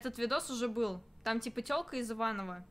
Этот видос уже был. Там типа телка из Иванова.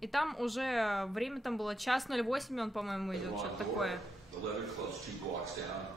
И там уже время там было час 08, он, по-моему, идет, что-то такое.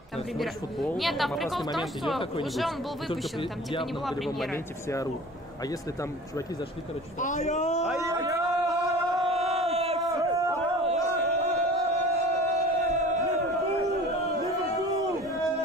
Там премьера. футбол, Нет, там прикол в том, что уже он был выпущен, там типа не была премьера. моменте все орут. А если там чуваки зашли, короче,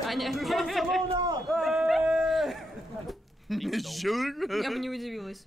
Аня. Я бы не удивилась.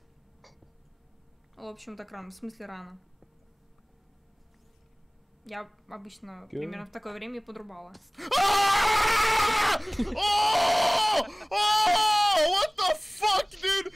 В общем, так рано. В смысле рано. Я обычно примерно в такое время и подрубала. Oh! What the fuck, dude?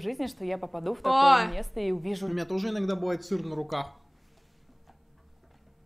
в жизни, что я попаду в Ой. такое место и увижу У меня тоже иногда бывает сыр на руках.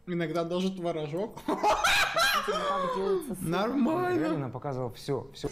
Иногда даже творожок. Нормально. Реально показывал все, все.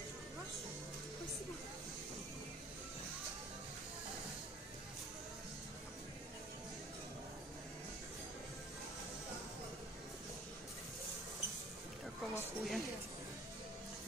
Какого хуя?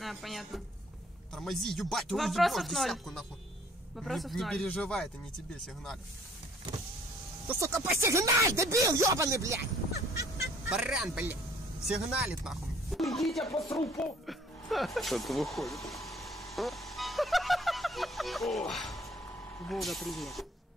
А, понятно. Тормози, ебать, ты Вопросов ноль. десятку, нахуй. Вопросов не, не ноль. переживай, это не тебе сигналит. Да сука, посигналь, дебил, ебаный, блядь! Баран, блядь! Сигналит, нахуй.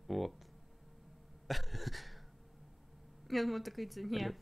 Вот. Я думаю, так идти. Не.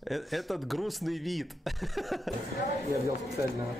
Этот грустный вид. Я взял специально.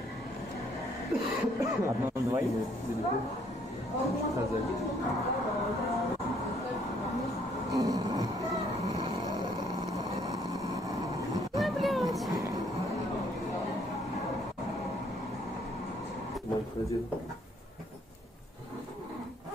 Одно на двоих.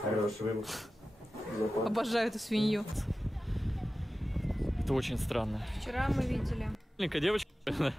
Хороший выбор. Обожаю эту свинью. Это очень странно. Вчера мы видели. Девочка.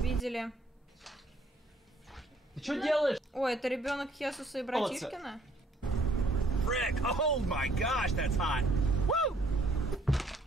Видели. Ты что делаешь? Ой, это ребенок Хесуса и братишкина? Rick, oh my gosh, that's hot.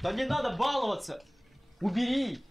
Да не надо баловаться! Убери!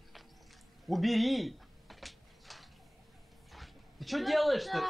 Убери! Ты что делаешь-то?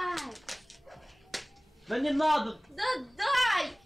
Да не надо! Да дай!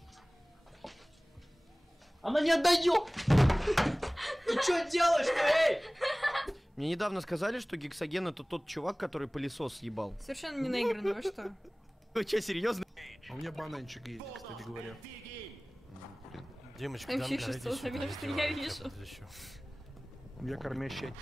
Она не отдает! Ты что делаешь-то, эй? Мне недавно сказали, что гексоген это тот чувак, который пылесос съебал. Совершенно не наигранно, вы что? Вы что, серьезно? У меня бананчик есть, кстати говоря. Демочка, Там еще что я вижу. Я кормящий.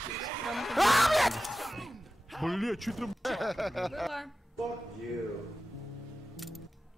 Бля, что ты... Было.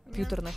компьютерных.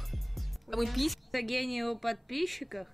Мы письки гений у подписчиках.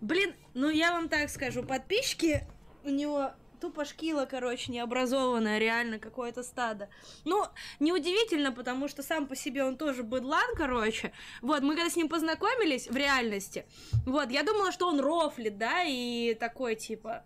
Блин, ну я вам так скажу, подписчики у него тупо шкила, короче, необразованная, реально какое-то стадо. Ну, неудивительно, потому что сам по себе он тоже быдлан, короче. Вот, мы когда с ним познакомились в реальности, вот, я думала, что он рофлит, да, и такой, типа,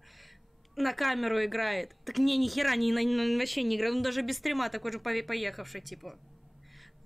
на камеру играет. Так не, ни хера, ни, на- вообще не играет, он даже без стрима такой же поехавший, типа.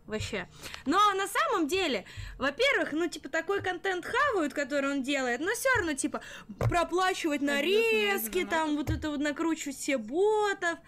Вообще. Но на самом деле, во-первых, ну, типа, такой контент хавают, который он делает, но все равно, типа, проплачивать нарезки, там, вот это вот накручивать все ботов.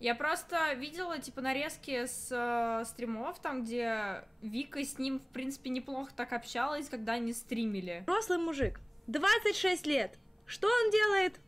Я просто видела, типа, нарезки с э, стримов, там, где Вика с ним, в принципе, неплохо так общалась, когда они стримили. Взрослый мужик, 26 лет. Что он делает?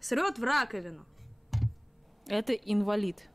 Срет в раковину. Это инвалид.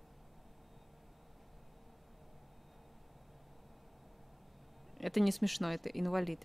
Это не смешно, это инвалид.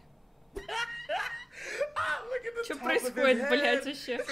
Что происходит, блядь, вообще?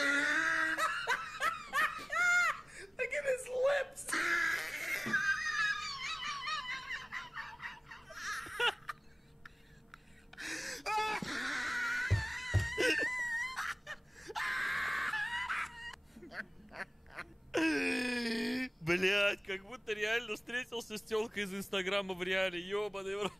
Блять, как будто реально встретился с телкой из инстаграма в реале, ёбаный в рот.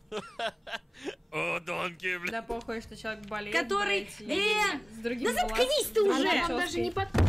О, донки, блядь. Да похуй, что человек болеет, Который- Э, с другим да заткнись ты уже! Нам даже не чёткой.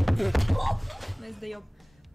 Наиздаёб.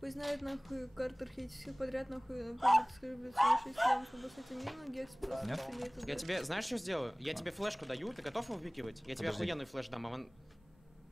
Пусть знает нахуй Картер хейтит всех подряд нахуй. Напомню, скажи, блядь, свои 6 лям, чтобы с этим мину, Гекс просто Нет? Я тебе, знаешь, что сделаю? Я тебе флешку даю, ты готов его выкивать? Я тебе охуенный флеш дам, а вон...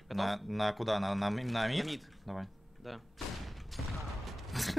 На, на куда? На, на, на мид? На мид. Давай. Да.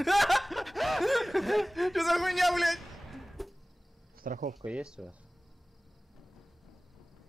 Что за хуйня, блядь? Страховка есть у вас?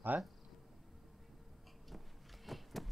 А?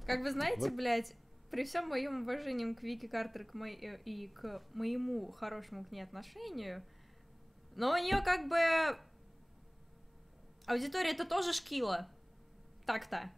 Как вы знаете, Вы- блядь, при всем моем уважении к Вики Картер к мой- э, и к моему хорошему к ней отношению, но у нее как бы аудитория это тоже шкила. Так-то.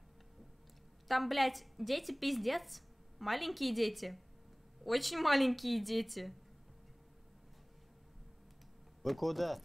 Там, блядь, дети пиздец. Маленькие дети. Очень маленькие дети. Вы куда?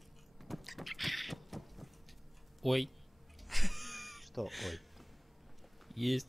Ой, Что, ой? есть.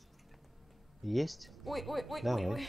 Есть? Ой, ой, ой, Давай. ой, ой.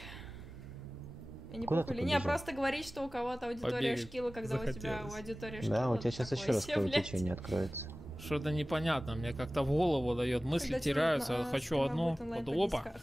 Я не Куда. Не, побежал? просто говорить, что у кого-то аудитория Побегать шкила, когда у тебя захотелось. у аудитории шкила. Да, у тебя сейчас еще раз кровотечение откроется. Что-то непонятно, мне как-то в голову дает, мысли Когда теряются, на- хочу онлайн вот опа,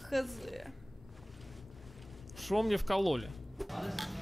что мне вкололи?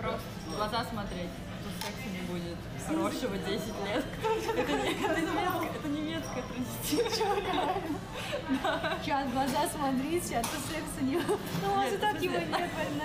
Просто в глаза смотреть, тут секса не будет. Хорошего 10 лет. Это, не, это немецкая, это немецкая традиция. Сейчас в глаза смотри, сейчас то секса не... Ну, может, Нет, так в его нет, нормально.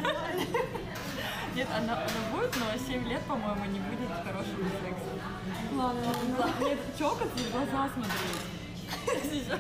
Нет, она, она будет, но 7 лет, по-моему, не будет хорошего секса. Ладно, ладно. Нет, чокаться и глаза смотреть. Сейчас.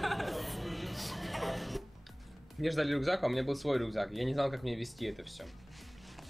Мне ждали рюкзак, а у меня был свой рюкзак. Я не знал, как мне вести это все.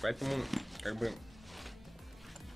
Поэтому, как бы,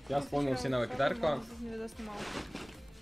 я вспомнил все навыки Дарко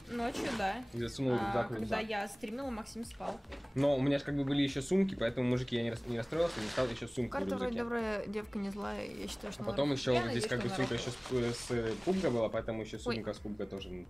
Ночью, да. засунул А, рюкзак в когда я стримила, Максим спал. Но у меня же как бы были еще сумки, поэтому, мужики, я не, рас- не расстроился, не стал еще сумку Карта вроде добрая девка, не злая, я считаю, что А потом еще Я вот здесь надеюсь, как бы сумка еще с, с э, пубга была, поэтому еще сумка с пубга тоже. ну,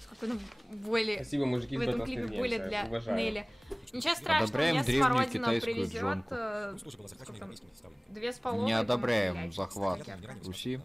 Спокойно боли. Спасибо, мужики, в с этом клипе боли для уважаю. Нелли. Ничего страшного, Одобряем древнюю смородина китайскую привезет, э, сколько там, две с половиной, Не одобряем захват Руси.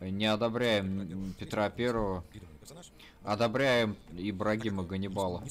Не одобряем Петра Первого. Одобряем Ибрагима Ганнибала.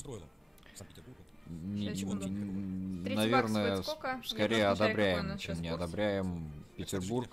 Не- 30 Наверное, скорее одобряем, чем сейчас не одобряем Петербург.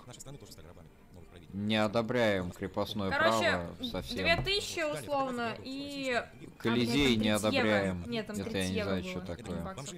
Не одобряем крепостное Короче, право совсем. 2000 условно и... Колизей а, не нет, там 30 евро. одобряем. Нет, там Это 30 я не знаю, было, что 30 такое. баксов.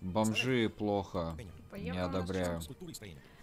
Бомжи плохо. По Не одобряю.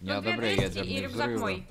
Не Ну, одобряю 2000 и ядерные рюкзак взрывы. мой.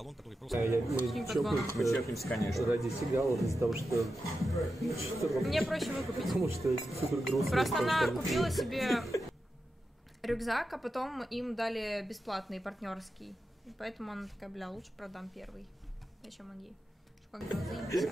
Да, я, чокаемся, подгоном. мы чокаемся, конечно. Ради Сигала, из-за того, что... Мне проще выкупить. Потому что супер грустно. Просто она купила себе рюкзак, а потом им дали бесплатный партнерский. И Поэтому она такая, бля, лучше продам первый. Зачем он ей? Заебись.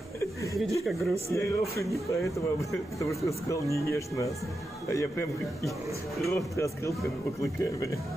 Видишь, как грустно? Я рофлю не поэтому, а потому что он сказал, не ешь нас. А я прям как рот раскрыл прям около камеры.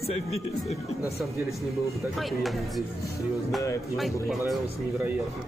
Забей, забей. На самом деле с ней было бы так охуенно здесь. Серьезно. Да, это мне бы понравилось невероятно.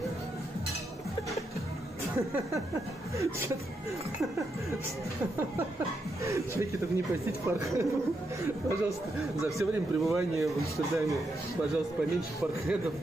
Человек, это мне простить фархедов. Пожалуйста, за все время пребывания в Амстердаме, пожалуйста, поменьше фархедов.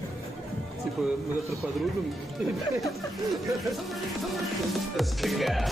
Типа, завтра. Стригая.